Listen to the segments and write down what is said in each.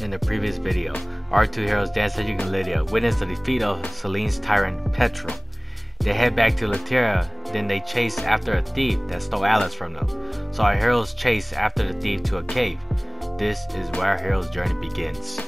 In the previous video, our two heroes Danzig and Lydia witness the defeat of Selene's tyrant Petrol. They head back to Lateria, then they chase after a thief that stole Atlas from them. So our heroes chase after the thief to a cave. This is where our hero's journey begins.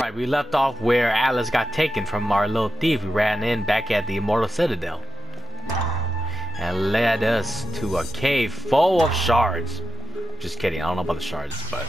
Right, we left off where Atlas got taken from our little thief who ran in back at the Immortal Citadel. And led us to a cave full of shards. Just kidding, I don't know about the shards, but...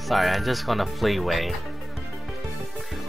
Sorry, I'm just gonna flee away.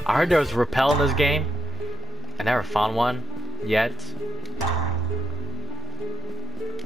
I heard there was repel in this game. I never found one yet.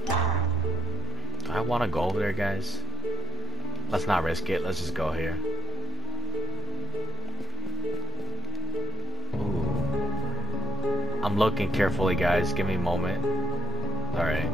Do I want to go over there, guys? Let's not risk it. Let's just go here. Ooh. I'm looking carefully, guys. Give me a moment. Alright.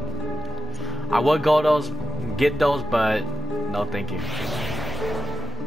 I would go those, get those, but no thank you.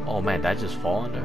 Oh man, that just fall under.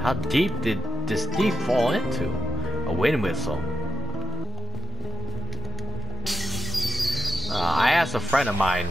How deep did this thief fall into? A wind whistle. Uh, I asked a friend of mine.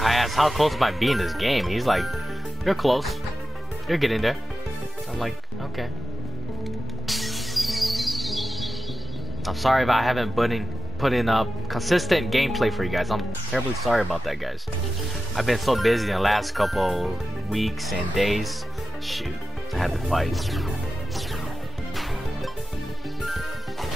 I asked how close am I being this game. He's like, "You're close. You're getting there." I'm like, "Okay." I'm sorry if I haven't put in put in up consistent gameplay for you guys. I'm terribly sorry about that, guys. I've been so busy in the last couple weeks and days. Shoot. I had to fight.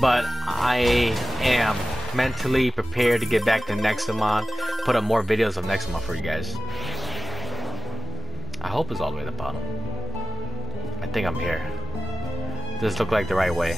But I am mentally prepared to get back to Nexomon, put up more videos of Nexomon for you guys. I hope it's all the way to the bottom. I think I'm here. This look like the right way.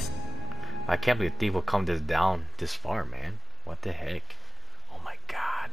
I can't believe thief will come this down this far, man. What the heck? Oh my god.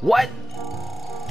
What?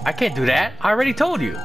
I can't do that. I already told you.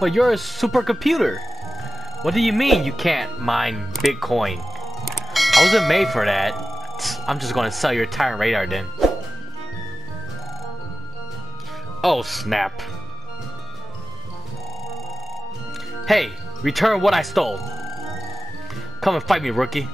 But you're a supercomputer. What do you mean you can't mine Bitcoin? I wasn't made for that. I'm just gonna sell your tyrant radar then. Oh snap. Hey, return what I stole. Come and fight me, rookie.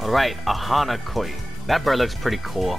Alright, a Hanakoi. That bird looks pretty cool.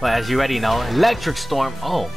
But as you already know, Electric Storm. Oh.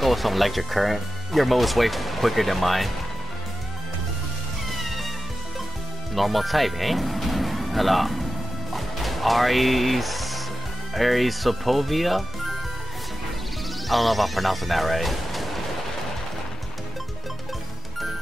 Go with some Electric Current. Your move is way quicker than mine. Normal type, eh? Hello. Aries... Aries Sopovia? I don't know if I'm pronouncing that right.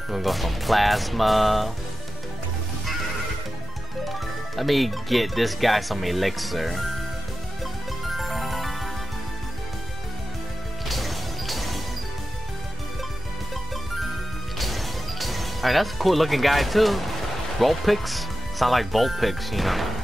We're gonna go some Plasma. Let me get this guy some elixir. Alright, that's a cool looking guy too. Roll picks? Sound like Vulpix, you know.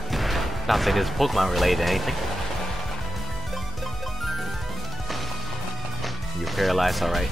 Not saying this Pokemon related to anything. You're paralyzed, alright.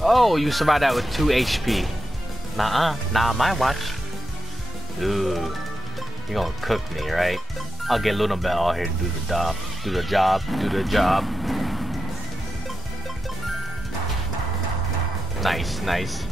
Oh, you survived that with 2 HP. Nah-uh, nah, my watch. Ooh. You're gonna cook me, right? I'll get Lunabelle out here to do the job. Do the job. Do the job. Nice, nice.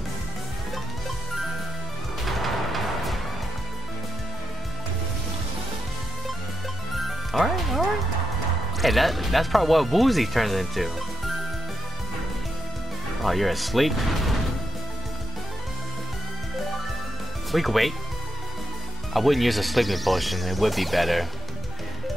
Alright, alright. Hey, that that's probably what Woozy turns into. Oh, you're asleep? We can wait. I wouldn't use a sleeping potion, it would be better.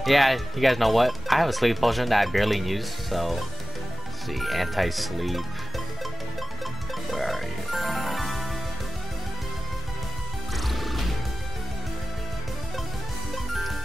Yeah, you guys know what? I have a sleep potion that I barely use, so... Let's see, anti-sleep... Where are you?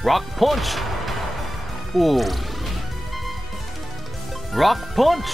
Rock Punch! Ooh. Rock Punch!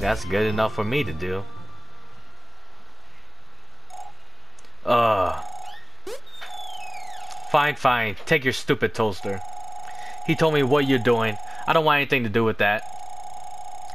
That's good enough for me to do. Uh. Fine, fine. Take your stupid toaster. He told me what you're doing. I don't want anything to do with that.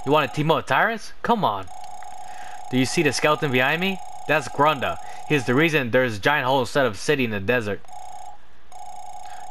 You want to team up with Tyrants? Come on. Do you see the skeleton behind me? That's Grunda. He's the reason there's a giant hole instead of city in the desert.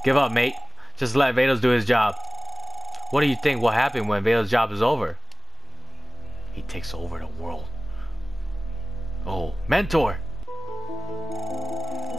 Give up, mate. Just let Vados do his job. What do you think will happen when Vados' job is over? He takes over the world. Oh, Mentor!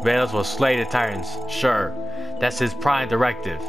Vados will slay the Tyrants, sure. That's his prime directive.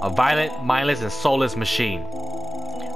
A violent, mindless, and soulless machine.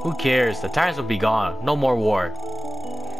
Who cares? The Tyrants will be gone. No more war.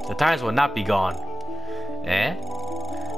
The Tyrants will not be gone. Eh?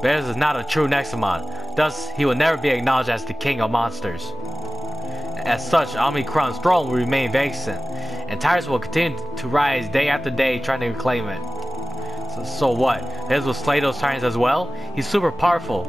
Vados is not a true Nexomon. Thus, he will never be acknowledged as the king of monsters. As such, Omnicron's throne will remain vacant, and Tyrants will continue to rise day after day trying to reclaim it. So, so what? Vados will slay those Tyrants as well? He's super powerful.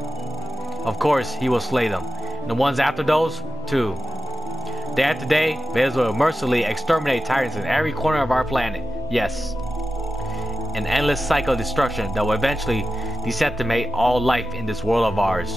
Of course, he will slay them. And the ones after those, too. Day after day, Vados will mercilessly exterminate Tyrants in every corner of our planet. Yes. An endless cycle of destruction that will eventually decimate all life in this world of ours.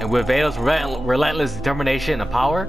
And with Vados' relentless determination and power,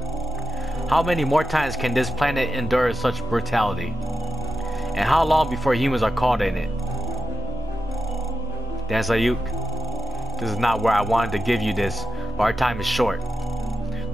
how many more times can this planet endure such brutality? And how long before humans are caught in it? Dan Sayuk, this is not where I wanted to give you this, but our time is short.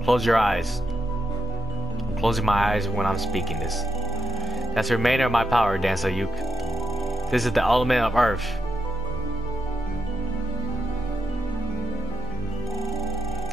Close your eyes. I'm closing my eyes when I'm speaking this. That's the remainder of my power, Dan Sayuk. This is the element of Earth.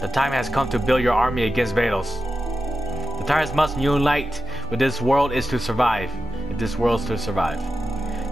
The time has come to build your army against Vados. The Tyrants must unite with this world is to survive. If this world is to survive.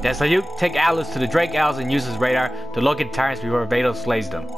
Dan Sayuk, take Atlas to the Drake Isles and use his radar to locate Tyrants before Vados slays them.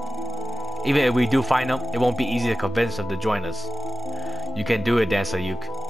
Even if we do find them, it won't be easy to convince them to join us. You can do it, Dan Sayuk.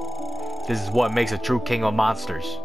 This is what makes a true king of monsters.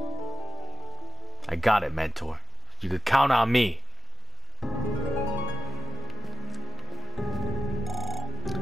I got it, Mentor. You can count on me.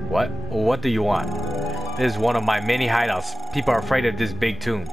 What? What do you want? This is one of my many hideouts. People are afraid of this big tomb.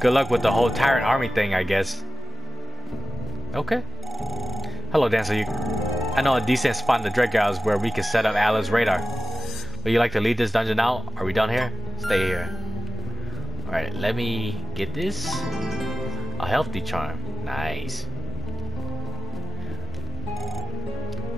Good luck with the whole tyrant army thing, I guess. Okay. Hello, Dan Sayuk. I know a decent spot in the Isles where we can set up Atlas radar. Would you like to lead this dungeon out? Are we done here? Stay here. Alright, let me get this. A healthy charm. Nice.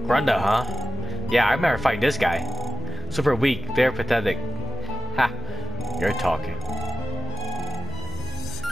Grunda, huh? Yeah, I remember fighting this guy. Super weak, very pathetic. Ha! You're talking.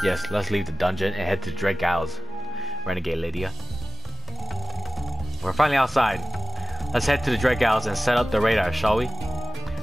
Yes, let's leave the dungeon and head to Drake. Renegade Lydia. We're finally outside. Let's head to the Drake and set up the radar, shall we?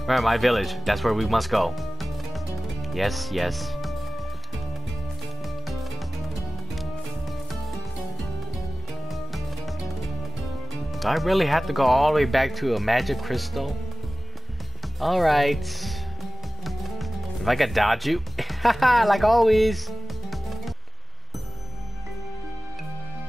Remember my village, that's where we must go. Yes, yes. Do I really have to go all the way back to a magic crystal? Alright. If I can dodge you. Haha, like always.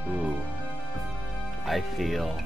Ooh. I feel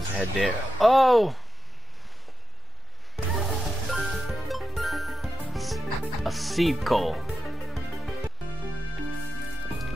just head there. Oh! A seed coal.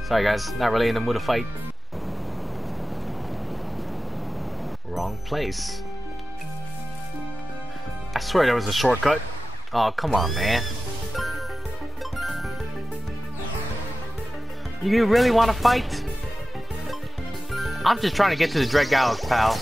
Sorry guys, not really in the mood to fight. Wrong place. I swear there was a shortcut. Oh, come on, man. You really want to fight? I'm just trying to get to the Drake Isles, pal.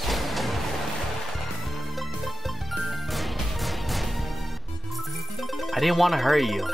I didn't want to hurt you.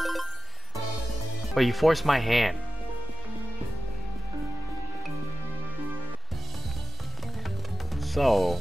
But you forced my hand. So...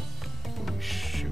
Shoot.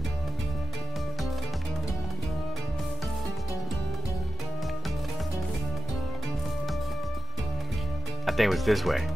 I think it was this way.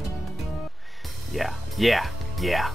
Yeah, yeah, yeah.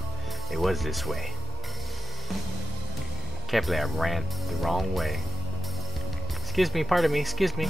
It was this way. Can't believe I ran the wrong way. Excuse me, pardon me, excuse me.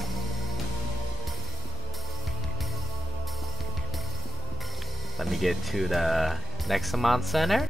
Let me get to the Nexomon Center.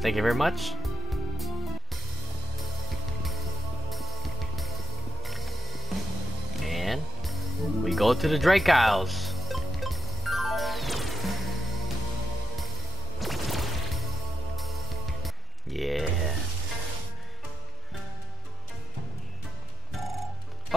Thank you very much. And we go to the Drake Isles.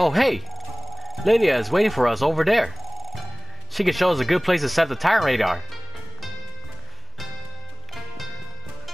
Oh, hey! Lydia is waiting for us over there. She can show us a good place to set the tyrant radar.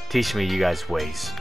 Teach me you guys' ways.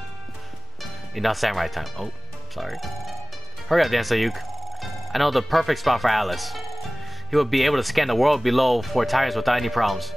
In not samurai time. Oh, sorry. Hurry up, Dan Sayuk. I know the perfect spot for Atlas. He will be able to scan the world below for tyrants without any problems.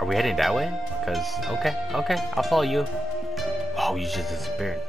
Are we heading that way? Cause, okay, okay, I'll follow you. Oh, you just disappeared.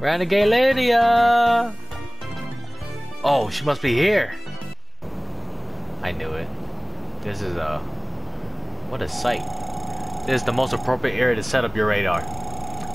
Renegade Lydia! Oh, she must be here. I knew it. This is a... What a sight. This is the most appropriate area to set up your radar.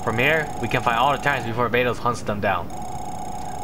From here, we can find all the times before Vados hunts them down.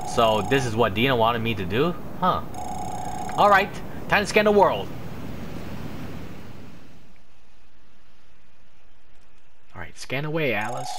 So, this is what Dina wanted me to do? Huh. Alright, time to scan the world. Alright, scan away, Atlas.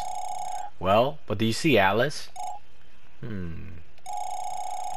Well, what do you see, Atlas? Hmm.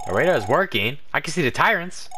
The radar is working. I can see the tyrants.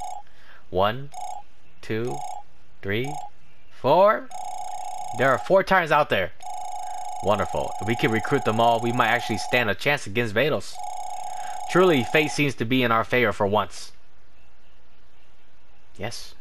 One, two, three, four. There are four tyrants out there. Wonderful. If we can recruit them all, we might actually stand a chance against Vados. Truly, fate seems to be in our favor for once. Yes.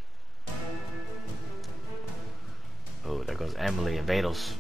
Oh, there goes Emily and Vados.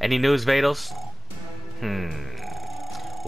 Any news, Vados? Hmm.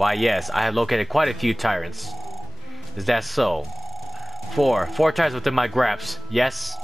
Why, yes, I have located quite a few tyrants. Is that so? Four. Four tyrants within my grasp. Yes?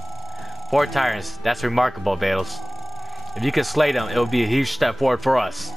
Four tyrants. That's remarkable, Vados. If you can slay them, it will be a huge step forward for us.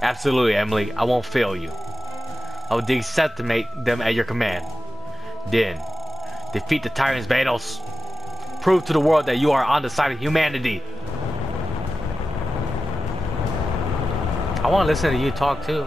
Absolutely, Emily. I won't fail you. I will decimate them at your command. Then, defeat the tyrants, Vados. Prove to the world that you are on the side of humanity. I want to listen to you talk too.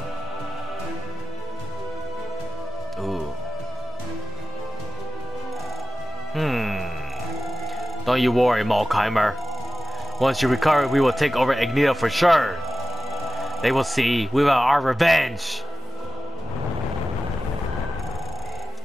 Don't you worry, Malkheimer. Once you recover, we will take over Ignita for sure. They will see we will our revenge.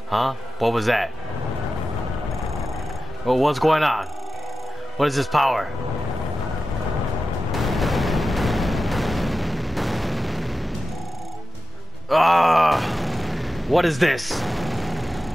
Huh? What was that? Well, what's going on? What is this power? Ah! What is this?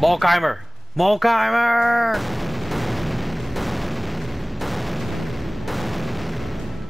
Malkheimer! Malkheimer!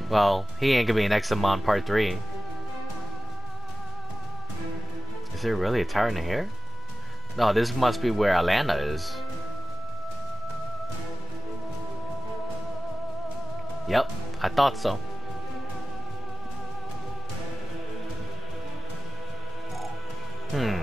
Well, he ain't gonna be an Examon Part 3. Is there really a tower in here? No, this must be where Atlanta is. Yep, I thought so. Hmm.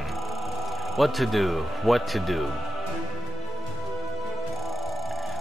What to do? What to do?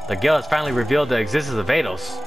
The Gale has finally revealed the existence of Vados.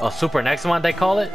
A super Nexomon they call it?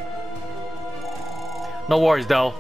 No worries though.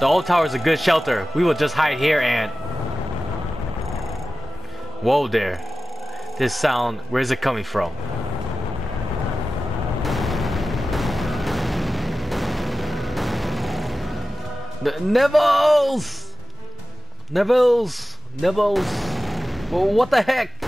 The old tower is a good shelter. We will just hide here and... Whoa there. This sound, where is it coming from? N Neville's! Neville's! Neville's! What the heck?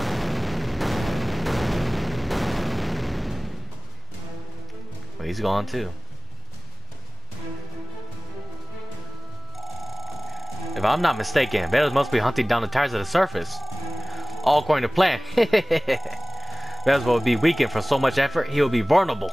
He's gone too. If I'm not mistaken, Vados must be hunting down the tires of the surface. All according to plan. Vados will be weakened from so much effort, he will be vulnerable.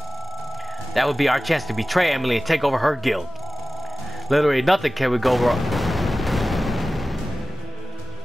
That would be our chance to betray Emily and take over her guild. Literally nothing can we go wrong.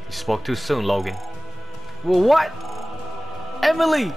You spoke too soon, Logan. Well, what? Emily!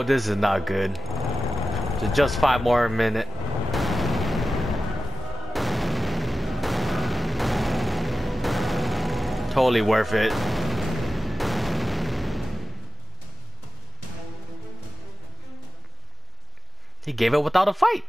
Oh, this is not good. Just five more minutes. Totally worth it. He gave it without a fight.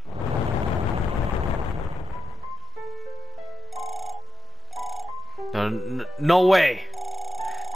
No, no way.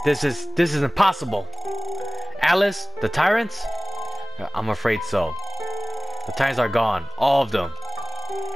This is this is impossible. Atlas, the tyrants? I'm afraid so. The tyrants are gone, all of them.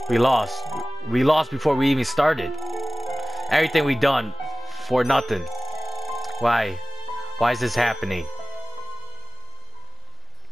We lost. We lost before we even started. Everything we done for nothing. Why? Why is this happening?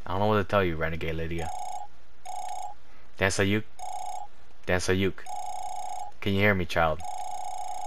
I don't know what to tell you, Renegade Lydia. Dan Sayuk? Dan Sayuk. Can you hear me, child?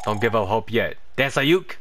Don't give up hope yet. Dan Sayuk!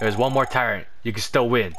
There's one more tyrant. You can still win.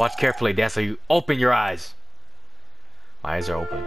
Watch carefully, Dan You Open your eyes. My eyes are open.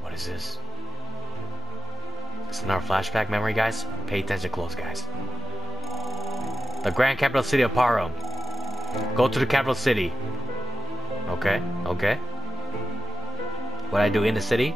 What is this? It's another flashback memory, guys. Pay attention close, guys. The grand capital city of Parum. Go to the capital city. Okay, okay. What I do in the city?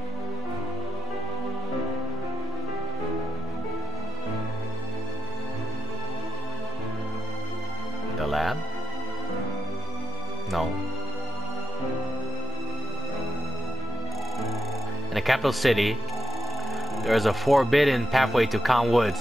No. In the capital city, there is a forbidden pathway to Khan Woods.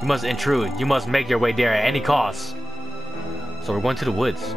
You must intrude. You must make your way there at any cost. So we're going to the woods.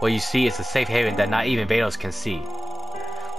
What you see is a safe haven that not even Vados can see.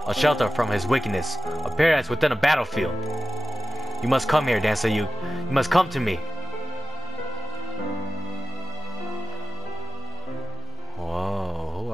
A shelter from his wickedness. A paradise within a battlefield. You must come here, Dan Sayuk. You must come to me.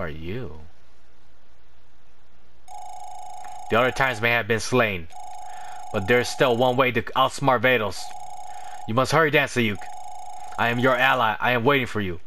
Are you? The other times may have been slain, but there's still one way to outsmart Vados. You must hurry, Dan Sayuk. I am your ally. I am waiting for you.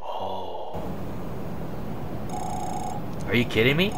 Oh. Are you kidding me?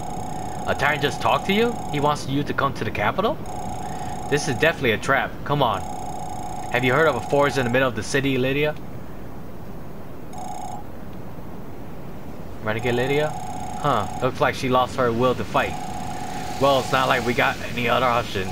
A tyrant just talked to you? He wants you to come to the capital? This is definitely a trap. Come on. Have you heard of a forest in the middle of the city, Lydia? Renegade Lydia? Huh, looks like she lost her will to fight. Well, it's not like we got any other option.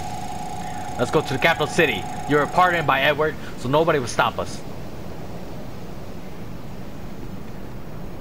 Let's go to the capital city. You're pardoned by Edward, so nobody will stop us.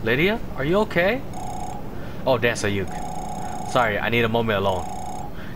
Lydia, are you okay? Oh, Dan Sayuk. Sorry, I need a moment alone.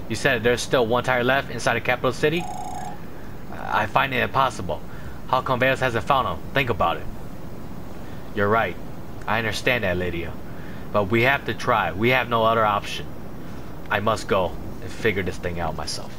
You said there's still one tire left inside the capital city? I find it impossible. How come Vados hasn't found him? Think about it. You're right. I understand that, Lydia. But we have to try. We have no other option. I must go and figure this thing out myself.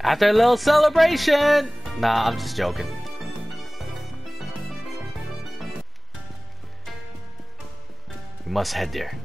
After a little celebration! Nah, I'm just joking. We must head there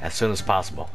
as soon as possible.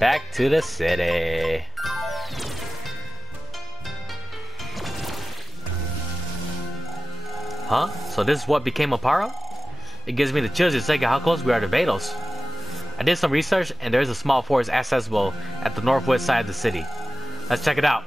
Back to the city. Huh? So this is what became Aparo? It gives me the chills to think how close we are to Vados. I did some research and there is a small forest accessible at the northwest side of the city. Let's check it out.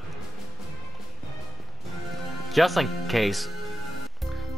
Just in case...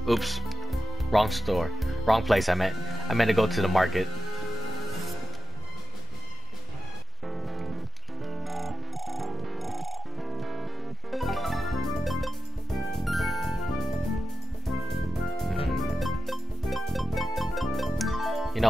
Oops. Wrong store. Wrong place I meant. I meant to go to the market.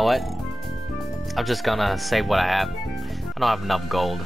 Know what? I'm just gonna save what I have. I don't have enough gold.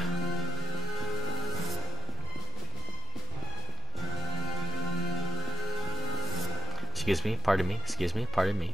Excuse me, pardon me, excuse me, pardon me.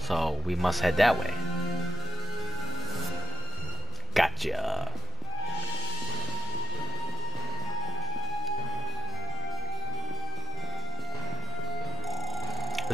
So we must head that way. Gotcha.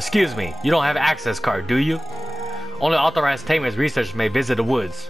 Excuse me, you don't have access card, do you? Only authorized Tamers research may visit the woods.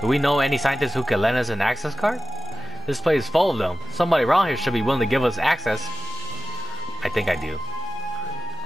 Do we know any scientists who can lend us an access card? This place is full of them. Somebody around here should be willing to give us access. I think I do.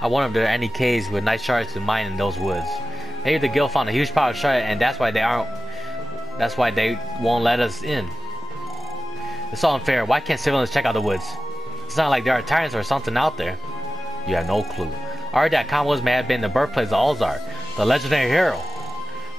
I wonder if there are any caves with nice shards to mine in those woods. Maybe the guild found a huge pile of shard and that's why they aren't that's why they won't let us in. It's all unfair. Why can't civilians check out the woods? It's not like there are tyrants or something out there. You have no clue. Khan Woods may have been the birthplace of Ulzar, the legendary hero.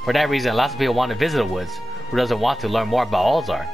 For that reason, lots of people want to visit the woods. Who doesn't want to learn more about Ulzar?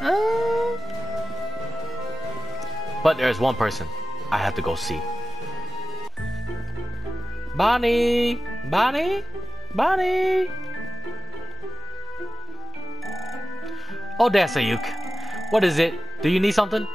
Uh... But there's one person I have to go see. Bonnie! Bonnie! Bonnie! Oh, Dasayuk. What is it? Do you need something?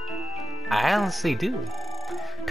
I honestly do.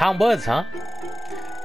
Town Woods, huh?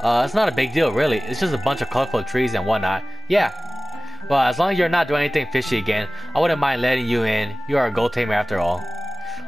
Uh, it's not a big deal, really. It's just a bunch of colorful trees and whatnot. Yeah. Well, as long as you're not doing anything fishy again, I wouldn't mind letting you in. You are a gold tamer after all.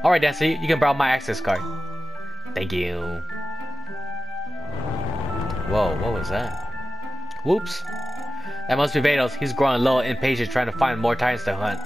Alright, Dancy, you can borrow my access card. Thank you. Whoa, what was that? Whoops. That must be Vados. He's growing a little impatient trying to find more titans to hunt.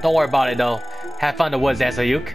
Don't worry about it though. Have fun in the woods, Asayuk.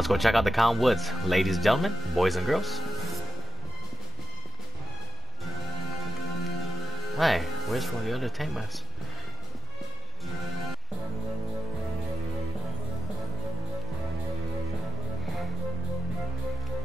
Let's go check out the Khan Woods, ladies and gentlemen, boys and girls. Hey, where's one of the other tamers?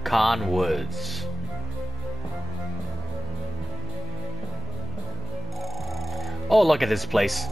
Khan Woods. Oh, look at this place.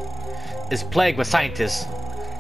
It's plagued with scientists.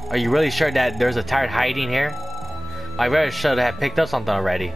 Are you really sure that there's a tired hiding here? I really should have picked up something already.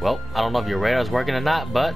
Well, I don't know if your radar's working or not, but...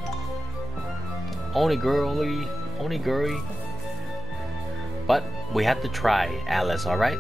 only girly, only Onigiri. But we have to try, Atlas, alright?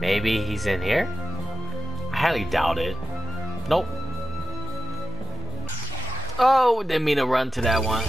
Maybe he's in here? I highly doubt it. Nope. Oh, didn't mean to run to that one.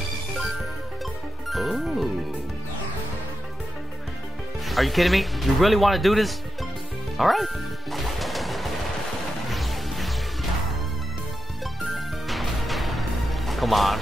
Ooh. Are you kidding me? You really want to do this? Alright. Come on.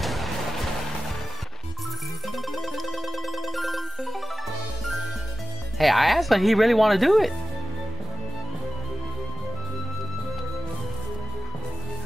Hey, I asked him he really want to do it.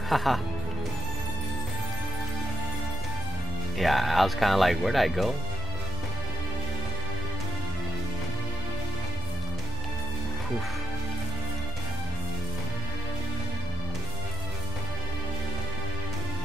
Haha. I was kind of like, where'd I go? Oof.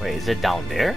Wait, is it down there?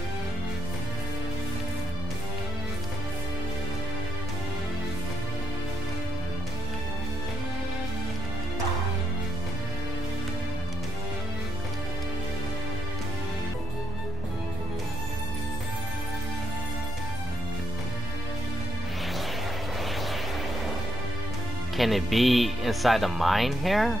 Be inside the mine here?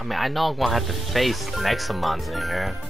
I mean, I know I'm gonna have to face Nexomons in here.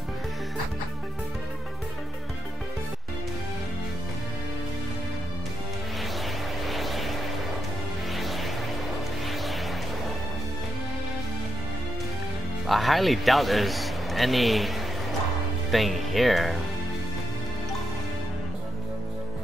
I highly doubt there's anything here.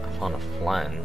I found a flint.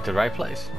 Came to the right place.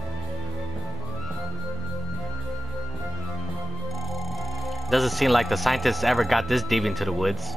Doesn't seem like the scientists ever got this deep into the woods.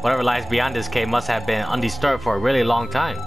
Whatever lies beyond this cave must have been undisturbed for a really long time.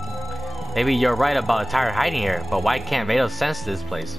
Maybe you're right about a tire hiding here, but why can't Vados sense this place?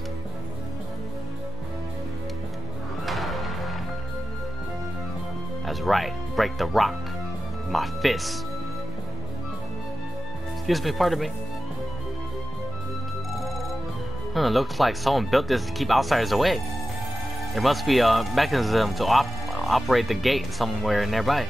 That's right, break the rock. My fist. Excuse me, pardon me. Huh, looks like someone built this to keep outsiders away. There must be a mechanism to op operate the gate somewhere nearby.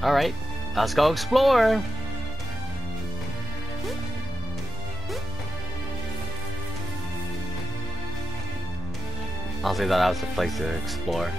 Alright, let's go explore! Honestly, thought that was the place to explore.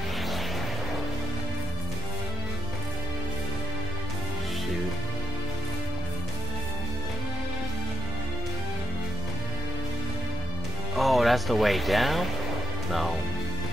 Oh, that's the way down? No,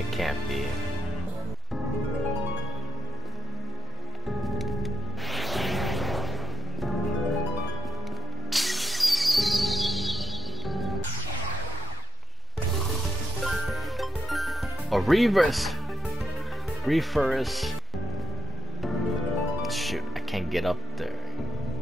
it can't be. A reverse. Reverse. Shoot, I can't get up there.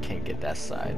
Can't get that side.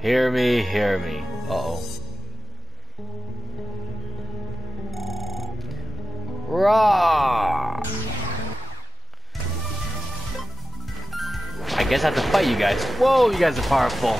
Hear me, hear me. Uh oh. Raw. I guess I have to fight you guys. Whoa, you guys are powerful.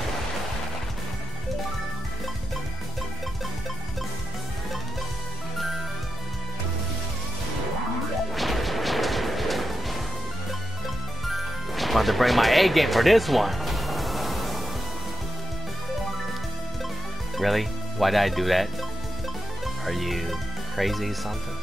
I'm about to bring my A game for this one. Really? Why did I do that? Are you crazy or something?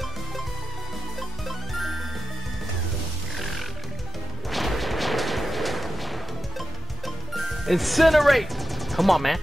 Incinerate! Come on, man.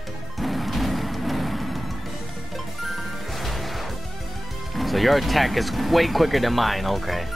So your attack is way quicker than mine, okay.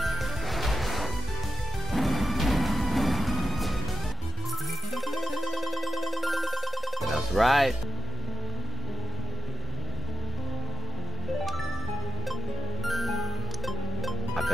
That's right.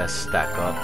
Stack up.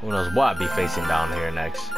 Who knows what I'd be facing down here next.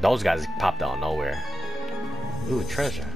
Those guys popped out of nowhere. Ooh, treasure.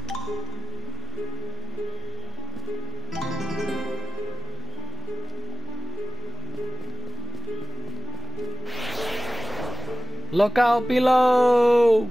Look out below!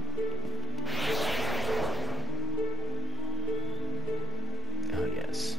Oh, yes.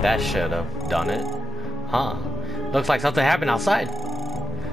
That should have done it. Huh. Looks like something happened outside.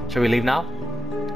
Should we leave now?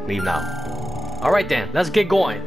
Leave now. Alright then, let's get going.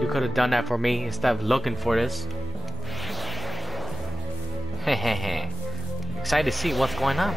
You could have done that for me instead of looking for this. Hehehe. Excited to see what's going on.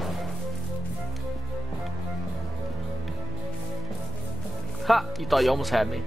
Ha! You thought you almost had me.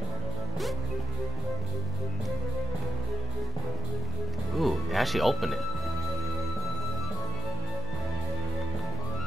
Ooh, it actually opened it.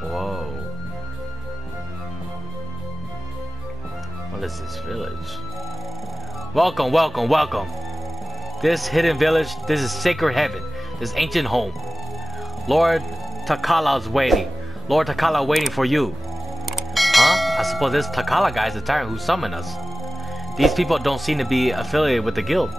Whoa. What is this village? Welcome, welcome, welcome. This hidden village, this is sacred heaven, this ancient home. Lord Takala is waiting. Lord Takala waiting for you. I suppose this Takala guy is the tyrant who summoned us. These people don't seem to be affiliated with the guild.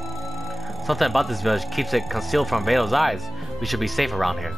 Something about this village keeps it concealed from Vados' eyes. We should be safe around here.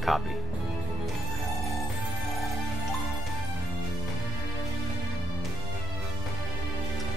Copy.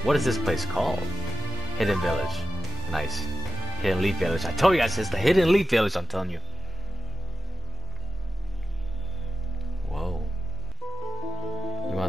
What is this place called? Hidden Village. Nice. Hidden Leaf Village. I told you guys it's the Hidden Leaf Village, I'm telling you.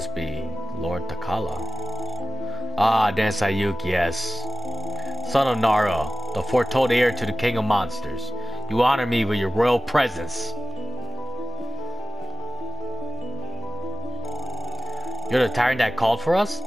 Must be Lord Takala. Ah, Dansayuk, yes. Son of Nara, the foretold heir to the King of Monsters. You honor me with your royal presence. You're the tyrant that called for us?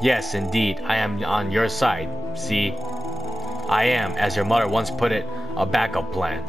Yes, indeed, I am on your side. See? I am, as your mother once put it, a backup plan.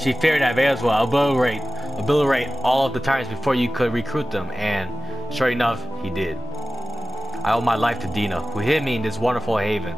She feared Veils will obliterate, obliterate all of the tyrants before you could recruit them, and sure enough, he did. I owe my life to Dina, who hid me in this wonderful haven.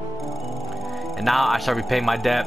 And now I shall repay my debt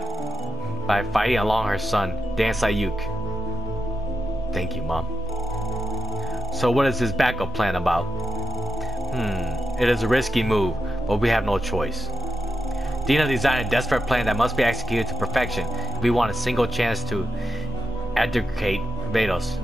by fighting along her son, Dan Sayuk. Thank you, Mom. So what is this backup plan about? Hmm, it is a risky move, but we have no choice. Dina designed a desperate plan that must be executed to perfection if we want a single chance to eradicate Vados.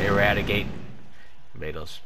Eradicate Vados.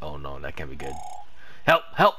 Oh no, that can't be good. Help! Help!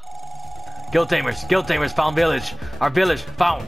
Guild Tamers! Guild Tamers found village! Our village found!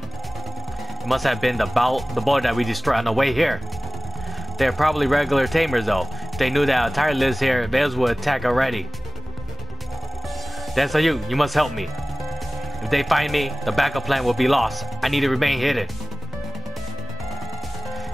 It must have been the bow the boy that we destroyed on the way here. They're probably regular tamers though. they knew that Attire lives here, Veils would attack already. That's you, you must help me. If they find me, the backup plan will be lost. I need to remain hidden.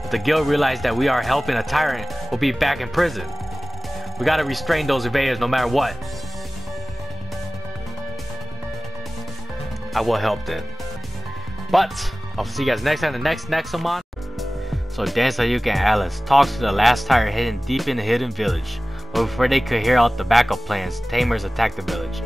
If the guild realize that we are helping a tyrant, we'll be back in prison. We gotta restrain those invaders no matter what. I will help them. But, I'll see you guys next time the next Nexomon. So Dan Sayuka and Alice talks to the last tire hidden deep in the hidden village. But before they could hear out the backup plans, Tamers attacked the village.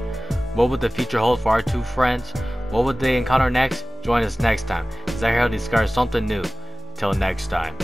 What would the future hold for our two friends? What would they encounter next? Join us next time, as I hear discover something new. Till next time.